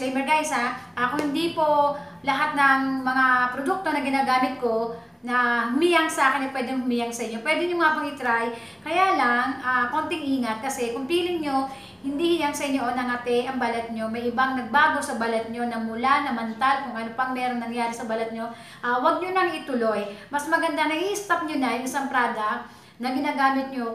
disclaimer guys ha, ako hindi po lahat ng mga produkto na ginagamit ko na humiyang sa akin ay pwedeng humiyang sa inyo. Pwede nyo nga pong itry. Kaya lang, ah, konting ingat kasi kung feeling nyo hindi hiyang sa inyo o nangate ang balat nyo, may ibang nagbago sa balat nyo, namula, namantal, kung ano pang meron nangyari sa balat nyo, ah, wag nyo nang ituloy. Mas maganda na i-stop nyo na yung isang product na ginagamit nyo.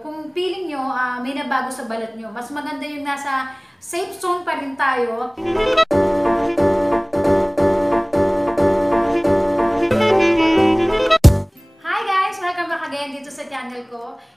Kung feeling nyo ah, may nabago sa balat nyo, mas maganda yung nasa safe zone pa rin tayo.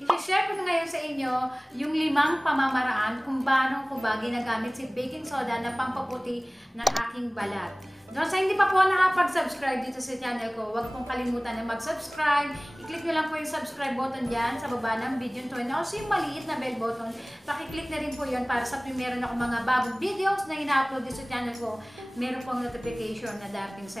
I-share ko ngayon sa inyo yung limang pamamaraan kung paano ko ba ginagamit si baking soda na pampaputi ng aking balat. Doon sa hindi pa po nakapag-subscribe dito sa channel ko, huwag pong kalimutan na mag-subscribe. I-click nyo lang po yung subscribe button dyan sa baba ng video to. And also yung maliit na bell button, pakiclick na rin po yun para sa meron ako mga bagong videos na ina-upload dito sa channel ko, meron pong notification na darating sa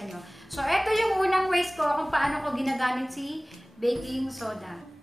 inyo. So, ito yung unang ways ko kung paano ko ginagamit si baking soda.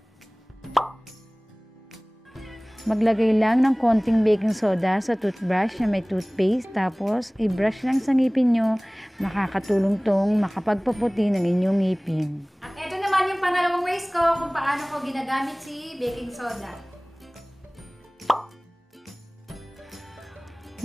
Maglagay lang ng konting baking soda sa toothbrush na may toothpaste tapos i-brush lang sa ngipin nyo. Makakatulong tong makapagpaputi ng inyong ngipin. At ito naman yung pangalawang ways ko kung paano ko ginagamit si baking soda.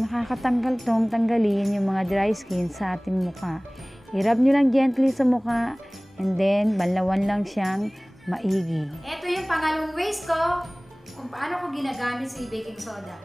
Nakakatanggal tong tanggalin yung mga dry skin sa ating muka. I-rub nyo lang gently sa muka and then banlawan lang siyang maigi. Ito yung pangalawang ways ko kung paano ko ginagamit si baking soda.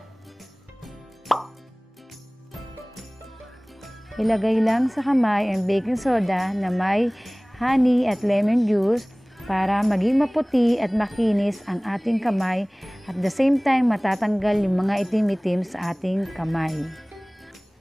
Ilagay lang sa kamay ang baking soda na may honey at lemon juice para maging maputi at makinis ang ating kamay at the same time matatanggal yung mga itim-itim sa ating kamay.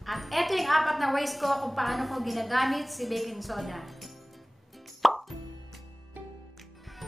At ito yung apat na ways ko kung paano ko ginagamit si baking soda.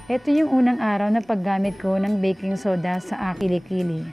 Ito yung unang araw na paggamit ko ng baking soda sa akili-kili.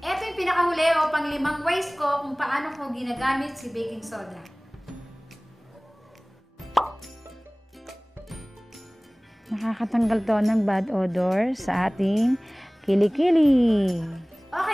Ito yung pinakahuli o panglimang ways ko kung paano ko ginagamit si baking soda. Nakakatanggal to ng bad odor sa ating kilikili. Okay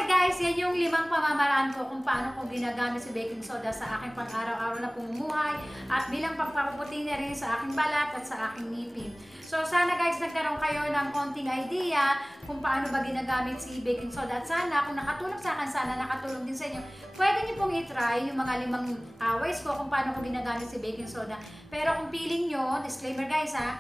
guys, yan yung limang pamamaraan ko kung paano ko ginagamit si baking soda sa aking pang-araw-araw na pamumuhay at bilang pagpapaputi na rin sa aking balat at sa aking ngipin. So sana guys, nagkaroon kayo ng konting idea kung paano ba ginagamit si baking soda at sana kung nakatulong sa akin, sana nakatulong din sa inyo. Pwede niyo pong itry yung mga limang uh, ways ko kung paano ko ginagamit si baking soda. Pero kung feeling nyo, disclaimer guys ha,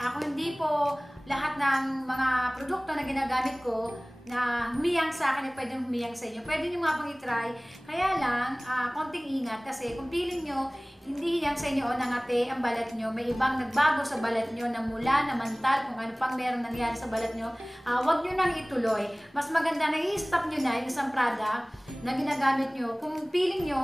ako hindi po lahat ng mga produkto na ginagamit ko na humiyang sa akin ay pwedeng humiyang sa inyo. Pwede nyo nga pong itry. Kaya lang, ah, konting ingat kasi kung feeling nyo hindi hiyang sa inyo o nangate ang balat nyo, may ibang nagbago sa balat nyo, namula, namantal, kung ano pang meron nangyari sa balat nyo, ah, wag nyo nang ituloy. Mas maganda na i-stop nyo na yung isang product na ginagamit nyo. Kung feeling nyo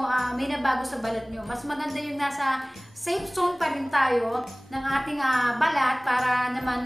ah, may nabago sa balat nyo, mas maganda yung nasa safe zone pa rin tayo ng ating ah, balat para naman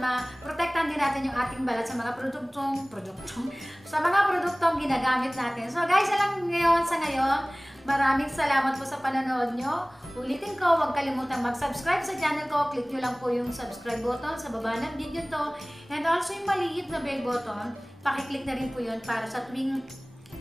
ma-protectan din natin yung ating balat sa mga produktong, produktong, sa mga produktong ginagamit natin. So guys, alam ngayon sa ngayon, maraming salamat po sa panonood nyo. Ulitin ko, huwag kalimutang mag-subscribe sa channel ko. Click nyo lang po yung subscribe button sa baba ng video to. And also yung maliit na bell button, pakiclick na rin po yun para sa tuwing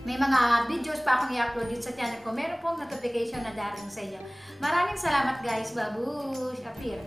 may mga videos pa akong i-upload dito sa channel ko, meron pong notification na darating sa inyo. Maraming salamat guys. Babush! Appear!